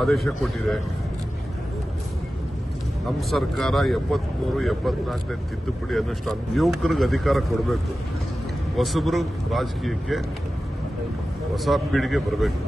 ಆದೇಶ ಕೊಟ್ಟಿದೆ. ನಮ್ಮ ಸರ್ಕಾರ ಎಪ್ಪತ್ಮೂರು, ಎಪ್ಪತ್ನಾಲ್ಕನೇ ತಿದ್ದುಪಡಿ ಅನುಷ್ಠಾನ ಯುವಕರಿಗೆ ಅಧಿಕಾರ ಕೊಡಬೇಕು. ಹೊಸಬರು ರಾಜಕೀಯಕ್ಕೆ ಹೊಸ ಪೀಳಿಗೆ ಬರಬೇಕು.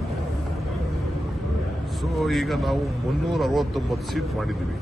ಸೊ ಈಗ ನಾವು ಮುನ್ನೂರ ಅರವತ್ತೊಂಬತ್ತು ಸೀಟ್ ಮಾಡಿದ್ದೀವಿ.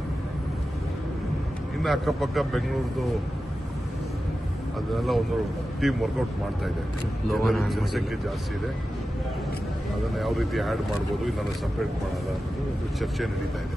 ಇನ್ನು ಅಕ್ಕಪಕ್ಕ ಬೆಂಗಳೂರದು ಅದನ್ನೆಲ್ಲ ಒಂದು ಟೀಮ್ ವರ್ಕೌಟ್ ಮಾಡ್ತಾ ಇದೆ. ಜನಸಂಖ್ಯೆ ಜಾಸ್ತಿ ಇದೆ. ಅದನ್ನು ಯಾವ ರೀತಿ ಆ್ಯಡ್ ಮಾಡ್ಬೋದು ಇದನ್ನು ಸಪ್ರೇಟ್ ಮಾಡೋದ ಅನ್ನೋದು ಚರ್ಚೆ ನಡೀತಾ ಇದೆ.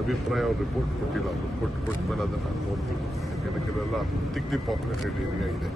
ಅಭಿಪ್ರಾಯ ಅವ್ರು ರಿಪೋರ್ಟ್ ಕೊಟ್ಟಿಲ್ಲ, ಅವರು ಕೊಟ್ಟು ಕೊಟ್ಟ ಮೇಲೆ ಅದನ್ನು ನೋಡ್ತೀವಿ ಯಾಕೆಂದರೆ ಕೆಲವೆಲ್ಲ ತಿಕ್ತಿ ಪಾಪ್ಯುಲೇಟೆಡ್ ಏರಿಯಾ ಇದೆ.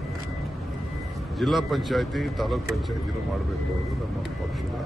ಜಿಲ್ಲಾ ಪಂಚಾಯತಿ, ತಾಲೂಕ್ ಪಂಚಾಯತಿನೂ ಮಾಡಬೇಕು ಅನ್ನೋದು ನಮ್ಮ ಪಕ್ಷದ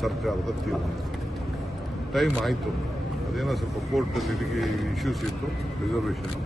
ಸರ್ಕಾರದ ತೀರ್ಮಾನ. ಟೈಮ್ ಆಯಿತು. ಅದೇನೋ ಸ್ವಲ್ಪ ಕೋರ್ಟಲ್ಲಿ ಇಶ್ಯೂಸ್ ಇತ್ತು ರಿಸರ್ವೇಷನ್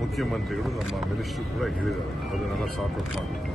ಮುಖ್ಯಮಂತ್ರಿಗಳು ನಮ್ಮ ಮಿನಿಸ್ಟ್ರು ಕೂಡ ಹೇಳಿದ್ದಾರೆ. ಅದನ್ನೆಲ್ಲ ಸಾರ್ಟ್ ಔಟ್ ಮಾಡಬೇಕು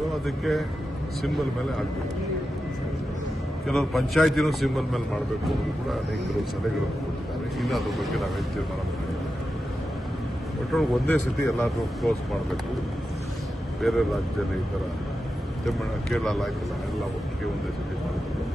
ಸೊ ಅದಕ್ಕೆ ಸಿಂಬಲ್ ಮೇಲೆ ಆಗಬೇಕು ಕೆಲವರು ಪಂಚಾಯತಿನೂ ಸಿಂಬಲ್ ಮೇಲೆ ಮಾಡಬೇಕು ಅನ್ನೋದು ಕೂಡ ಅನೇಕರು ಸಲಹೆಗಳನ್ನು ಕೊಟ್ಟಿದ್ದಾರೆ ಇನ್ನು ಅದ್ರ ಬಗ್ಗೆ ನಾವೇನು ತೀರ್ಮಾನ ಮಾಡಿಲ್ಲ ಒಟ್ಟೊಳಗೆ ಒಂದೇ ಸತಿ ಎಲ್ಲರೂ ಕ್ಲೋಸ್ ಮಾಡಬೇಕು. ಬೇರೆ ರಾಜ್ಯದಲ್ಲಿ ಈ ಥರ ತಮಿಳು, ಕೇರಳ ಆಗಿಲ್ಲ ಎಲ್ಲ ಒಟ್ಟಿಗೆ ಒಂದೇ ಸತಿ ಮಾಡಬೇಕು.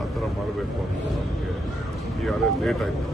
ಆ ಥರ ಮಾಡಬೇಕು ಅಂತ ನಮಗೆ ಈಗಾಗಲೇ ಲೇಟ್ ಆಯಿತು.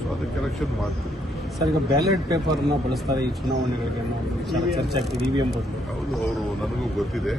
ಸೊ ಅದಕ್ಕೆ ಎಲೆಕ್ಷನ್ ಮಾಡ್ತೀವಿ. ಸರ್ ಈಗ ಬ್ಯಾಲೆಟ್ ಪೇಪರ್ನ ಬಳಸ್ತಾರೆ ಈ ಚುನಾವಣೆಗಳಿಗೆ ಅನ್ನೋ ಒಂದು ವಿಚಾರ ಚರ್ಚೆ ಆಗ್ತಿದೆ ಇವಿಎಂ ಬದಲು ಹೌದು ಅವರು ನನಗೂ ಗೊತ್ತಿದೆ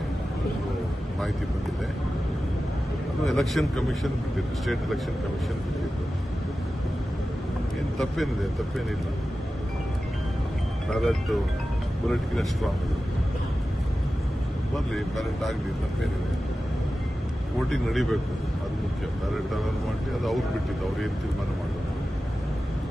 ಮಾಹಿತಿ ಬಂದಿದೆ. ಅದು ಎಲೆಕ್ಷನ್ ಕಮಿಷನ್ ಬಿಟ್ಟಿತ್ತು ಸ್ಟೇಟ್ ಎಲೆಕ್ಷನ್ ಕಮಿಷನ್ ಬಿಟ್ಟಿತ್ತು. ಏನು ತಪ್ಪೇನಿದೆ ತಪ್ಪೇನಿಲ್ಲ. ಬ್ಯಾಲೆಟ್ ಬುಲೆಟ್ಗಿನ ಸ್ಟ್ರಾಂಗ್ ಬರಲಿ ಬ್ಯಾಲೆಟ್ ಆಗಲಿ ತಪ್ಪೇನಿದೆ. ವೋಟಿಂಗ್ ನಡಿಬೇಕು ಅದು ಮುಖ್ಯ. ಬ್ಯಾಲೆಟ್ ಅವೇನು ಮಾಡಿ ಅದು ಅವ್ರು ಬಿಟ್ಟಿದ್ದು ಅವ್ರು ಏನು ತೀರ್ಮಾನ ಮಾಡಬೇಕು?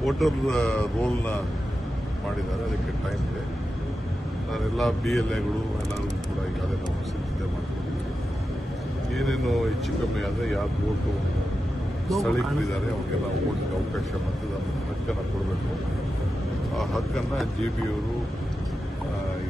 ವೋಟರ್ ರೋಲ್ನ ಮಾಡಿದ್ದಾರೆ, ಅದಕ್ಕೆ ಟೈಮ್ ಇದೆ. ನಾನೆಲ್ಲ ಬಿ ಎಲ್ ಎಗಳು ಎಲ್ಲರೂ ಕೂಡ ಈಗಾಗಲೇ ನಾವು ಸಿದ್ಧತೆ ಮಾಡ್ಕೊಂಡಿದ್ದೀವಿ. ಏನೇನು ಹೆಚ್ಚು ಕಮ್ಮಿ ಆದರೆ ಯಾರು ವೋಟು ಸ್ಥಳೀಕರಿದ್ದಾರೆ ಅವ್ರಿಗೆಲ್ಲ ಓಟಿಗೆ ಅವಕಾಶ ಮತದಾನ ಹಕ್ಕನ್ನು ಕೊಡಬೇಕು. ಆ ಹಕ್ಕನ್ನು ಜೆ ಬಿ ಅವರು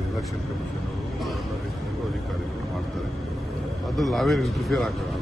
ಎಲೆಕ್ಷನ್ ಕಮಿಷನ್ ಅವರು, ಎಲ್ಲ ರೀತಿಯಲ್ಲೂ ಅಧಿಕಾರಿಗಳು ಮಾಡ್ತಾರೆ. ಅದ್ರಲ್ಲಿ ನಾವೇನು ಇಂಟರ್ಫಿಯರ್ ಹಾಕೋಕ್ಕಾಗಲ್ಲ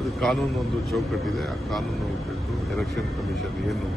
ಅದು ಕಾನೂನು ಒಂದು ಚೌಕಟ್ಟಿದೆ. ಆ ಕಾನೂನು ಬಿಟ್ಟು ಎಲೆಕ್ಷನ್ ಕಮಿಷನ್ ಏನು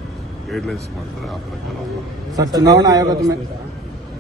ಗೈಡ್ಲೈನ್ಸ್ ಮಾಡ್ತಾರೆ ಆ ಪ್ರಕಾರ ನಾವು ಸರ್ ಚುನಾವಣಾ ಆಯೋಗದ ಮೇಲೆ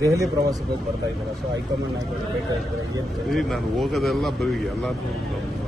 ದೆಹಲಿ ಪ್ರವಾಸಕ್ಕೆ ಹೋಗಿ ಬರ್ತಾ ಇದ್ದಾರೆ? ಸೊ ಹೈಕಮಾಂಡ್ ನಾಯಕರು ಬೇಕಾಗಿದ್ದಾರೆ ಏನು ನಾನು ಹೋಗೋದೆಲ್ಲ ಬರೀ ಎಲ್ಲರೂ ನಮ್ಮ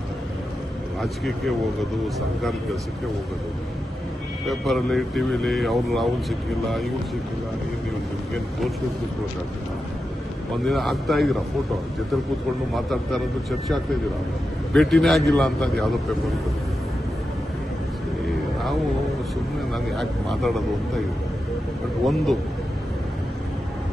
ರಾಜಕೀಯಕ್ಕೆ ಹೋಗೋದು ಸರ್ಕಾರಿ ಕೆಲಸಕ್ಕೆ ಹೋಗೋದು. ಪೇಪರಲ್ಲಿ ಟಿ ವಿಲಿ ಅವ್ರು ರಾಹುಲ್ ಸಿಕ್ಕಿಲ್ಲ ಇವ್ರು ಸಿಕ್ಕಿಲ್ಲ ಏನು ನೀವು ನಿಮ್ಗೇನು ತೋರಿಸ್ಕೊಂಡು ಕೂತ್ಕೊಳ್ಳೋಕ್ಕಾಗ್ತಿಲ್ಲ ಒಂದಿನ ಆಗ್ತಾ ಇದ್ದೀರಾ ಫೋಟೋ ಜೊತೆ ಕೂತ್ಕೊಂಡು ಮಾತಾಡ್ತಾ ಇರೋದು ಚರ್ಚೆ ಆಗ್ತಾ ಇದ್ದೀರಾ? ಭೇಟಿನೇ ಆಗಿಲ್ಲ ಅಂತ ಯಾವುದೋ ಪೇಪರ್ ನಾವು ಸುಮ್ಮನೆ ನಾನು ಯಾಕೆ ಮಾತಾಡೋದು ಅಂತ ಇದೆ ಬಟ್ ಒಂದು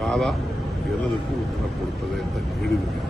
ಕಾಲ ಎಲ್ಲದಕ್ಕೂ ಉತ್ತರ ಕೊಡ್ತದೆ ಅಂತ ಹೇಳಿದ್ದೀನಿ.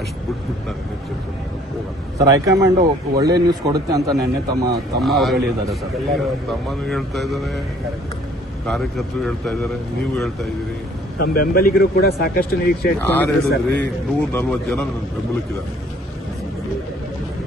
ಅಷ್ಟು ಬಿಟ್ಬಿಟ್ಟು ನಾನು ಚರ್ಚೆ ಮಾಡೋಕ್ಕೆ ಹೋಗಲ್ಲ. ಸರ್ ಹೈಕಮಾಂಡ್ ಒಳ್ಳೆ ನ್ಯೂಸ್ ಕೊಡುತ್ತೆ ಅಂತ ನಿನ್ನೆ ತಮ್ಮ ತಮ್ಮ ಹೇಳಿದ್ದಾರೆ ಸರ್ ತಮ್ಮನೂ ಹೇಳ್ತಾ ಇದ್ದಾರೆ ಕಾರ್ಯಕರ್ತರು ಹೇಳ್ತಾ ಇದ್ದಾರೆ ನೀವು ಹೇಳ್ತಾ ಇದ್ದೀರಿ. ತಮ್ಮ ಬೆಂಬಲಿಗರು ಕೂಡ ಸಾಕಷ್ಟು ನಿರೀಕ್ಷೆ ನೂರ ನಲ್ವತ್ತು ಜನ ನನ್ನ ಬೆಂಬಲಕ್ಕಿದ್ದಾರೆ.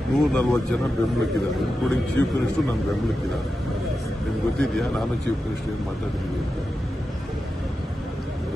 ನೂರ ನಲ್ವತ್ತು ಜನ ಬೆಂಬಲಕ್ಕಿದ್ದಾರೆ. ಇನ್ಕ್ಲೂಡಿಂಗ್ ಚೀಫ್ ಮಿನಿಸ್ಟರ್ ನನ್ನ ಬೆಂಬಲಕ್ಕಿದ್ದಾರೆ. ನಿಮ್ಗೆ ಗೊತ್ತಿದೆಯಾ? ನಾನು ಚೀಫ್ ಮಿನಿಸ್ಟರ್ ಏನು ಮಾತಾಡಿದ್ದೀವಿ ಅಂತ.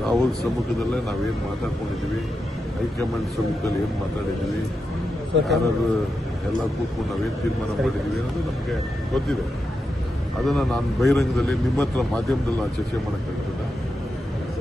ರಾಹುಲ್ ಸಮ್ಮುಖದಲ್ಲೇ ನಾವೇನು ಮಾತಾಡ್ಕೊಂಡಿದ್ದೀವಿ ಹೈಕಮಾಂಡ್ ಸಮ್ಮುಖದಲ್ಲಿ ಏನು ಮಾತಾಡಿದ್ದೀವಿ ಯಾರು ಎಲ್ಲ ಕೂತ್ಕೊಂಡು ನಾವೇನು ತೀರ್ಮಾನ ಮಾಡಿದ್ದೀವಿ ಅನ್ನೋದು ನಮಗೆ ಗೊತ್ತಿದೆ. ಅದನ್ನು ನಾನು ಬಹಿರಂಗದಲ್ಲಿ ನಿಮ್ಮ ಹತ್ರ ಮಾಧ್ಯಮದಲ್ಲಿ ನಾನು ಚರ್ಚೆ ಮಾಡೋಕ್ಕಾಗ್ತದೆ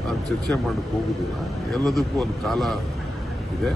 ನಾನು ಚರ್ಚೆ ಮಾಡಕ್ಕೆ ಹೋಗುದಿಲ್ಲ. ಎಲ್ಲದಕ್ಕೂ ಒಂದು ಕಾಲ ಇದೆ.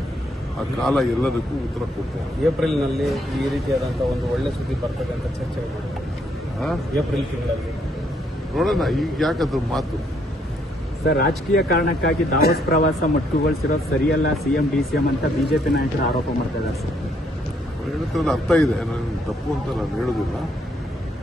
ಆ ಕಾಲ ಎಲ್ಲದಕ್ಕೂ ಉತ್ತರ ಕೊಡ್ತೇನೆ. ಏಪ್ರಿಲ್ನಲ್ಲಿ ಈ ರೀತಿಯಾದಂತಹ ಒಂದು ಒಳ್ಳೆ ಸುದ್ದಿ ಬರ್ತದೆ ಅಂತ ಚರ್ಚೆ? ಏಪ್ರಿಲ್ ತಿಂಗಳಲ್ಲಿ. ನೋಡೋಣ ಈಗ ಯಾಕದ್ರ ಮಾತು? ಸರ್ ರಾಜಕೀಯ ಕಾರಣಕ್ಕಾಗಿ ದಾವಸ್ ಪ್ರವಾಸ ಮಟ್ಟುಗೊಳಿಸಿರೋದು ಸರಿಯಲ್ಲ ಸಿಎಂ ಡಿಸಿಎಂ ಅಂತ ಬಿಜೆಪಿ ನಾಯಕರು ಆರೋಪ ಮಾಡ್ತಾ ಇದ್ದಾರೆ ಸರ್. ಅರ್ಥ ಇದೆ. ನಾನು ತಪ್ಪು ಅಂತ ನಾನು ಹೇಳೋದಿಲ್ಲ.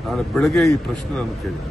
ನಾಳೆ ಬೆಳಗ್ಗೆ ಈ ಪ್ರಶ್ನೆ ನಾನು ಕೇಳಿ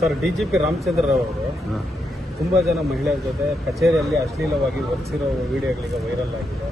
ಸರ್ ಡಿಜಿಪಿ ರಾಮಚಂದ್ರ ರಾವ್ ಅವರು ತುಂಬಾ ಜನ ಮಹಿಳೆಯರ ಜೊತೆ ಕಚೇರಿಯಲ್ಲಿ ಅಶ್ಲೀಲವಾಗಿ ವರ್ತಿಸಿರೋ ವಿಡಿಯೋಗಳೀಗ ವೈರಲ್ ಆಗಿದೆ.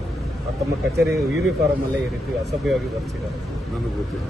ತಮ್ಮ ಕಚೇರಿ ಯೂನಿಫಾರ್ಮ್ ಅಲ್ಲೇ ಈ ರೀತಿ ಅಸಭ್ಯವಾಗಿ ವರ್ತಿಸಿದ್ದಾರೆ ನನಗೆ ಗೊತ್ತಿಲ್ಲ.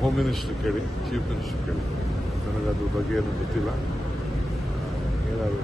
ಹೋಮ್ ಮಿನಿಸ್ಟರ್ ಕೇಳಿ ಚೀಫ್ ಮಿನಿಸ್ಟರ್ ಕೇಳಿ. ನನಗೆ ಅದ್ರ ಬಗ್ಗೆ ಏನು ಗೊತ್ತಿಲ್ಲ. ಏನಾದ್ರು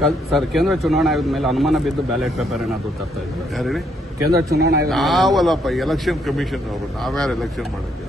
ಕಲ್- ಸರ್ ಕೇಂದ್ರ ಚುನಾವಣಾ ಆಯೋಗದ ಮೇಲೆ ಅನುಮಾನ ಬಿದ್ದು ಬ್ಯಾಲೆಟ್ ಪೇಪರ್ ಏನಾದರೂ ತರ್ತಾ ಇದ್ದಾರೆ? ಯಾರು ಹೇಳಿ ಕೇಂದ್ರ ಚುನಾವಣಾ ಆಯೋಗ ನಾವಲ್ಲಪ್ಪ ಎಲೆಕ್ಷನ್ ಕಮಿಷನ್ ಅವರು ನಾವ್ಯಾರು ಎಲೆಕ್ಷನ್ ಮಾಡೋಕ್ಕೆ?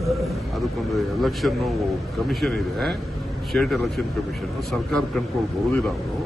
ಅದಕ್ಕೊಂದು ಎಲೆಕ್ಷನ್ ಕಮಿಷನ್ ಇದೆ. ಸ್ಟೇಟ್ ಎಲೆಕ್ಷನ್ ಕಮಿಷನ್ ಸರ್ಕಾರ ಕಂಟ್ರೋಲ್ ಬರುವುದಿಲ್ಲ ಅವರು.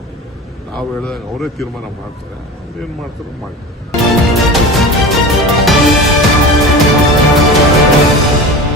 ನಾವು ಹೇಳಿದಾಗ ಅವರೇ ತೀರ್ಮಾನ ಮಾಡ್ತಾರೆ. ಅವ್ರು ಏನು ಮಾಡ್ತಾರೋ ಮಾಡಿ